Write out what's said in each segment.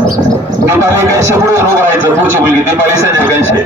दीपाली गणशे पुढे उभं राहायचं पुढची मुलगी दीपाली संजय गणशे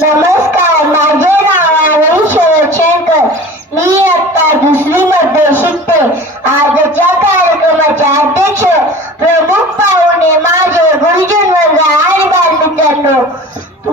नमस्कार.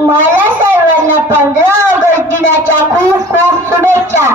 तुम्हाला सर्वांना पंधरा ऑगस्ट दिनाच्या खूप खूप शुभेच्छा.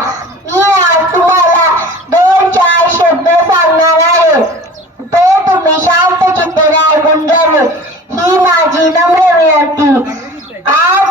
मी आज तुम्हाला दोन चार शब्द सांगणार आहे. ते तुम्ही शांत चित्ताने ऐकून घ्यावे ही माझी नम्र विनंती. आज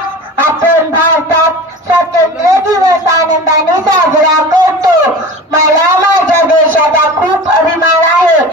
आपण भारतात स्वातंत्र्य दिवस आनंदाने साजरा करतो. मला माझ्या देशाचा खूप अभिमान आहे.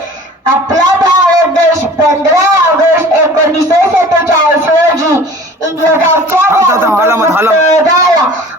आपला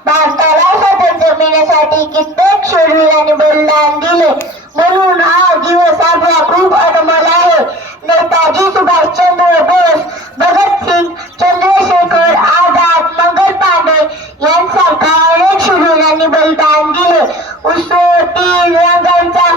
भारताला मिळण्यासाठी कित्येक शूरवीरांनी बलिदान दिले. म्हणून हा दिवस आपला खूप अनमोल आहे. नेताजी सुभाषचंद्र बोस भगतसिंग चंद्रशेखर आझाद मंगल पांडे यांसारख्या अनेक शूरवीरांनी बलिदान दिले. उसो तीन रंगांचा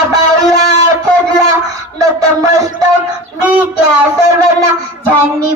आभारी सजला नतमस्तक मी त्या सर्वांना ज्यांनी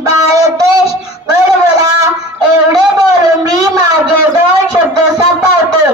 बरोबरा एवढे बोलून मी माझे दोन शब्द संपवते.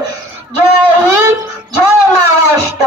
जय हिंद जय महाराष्ट्र.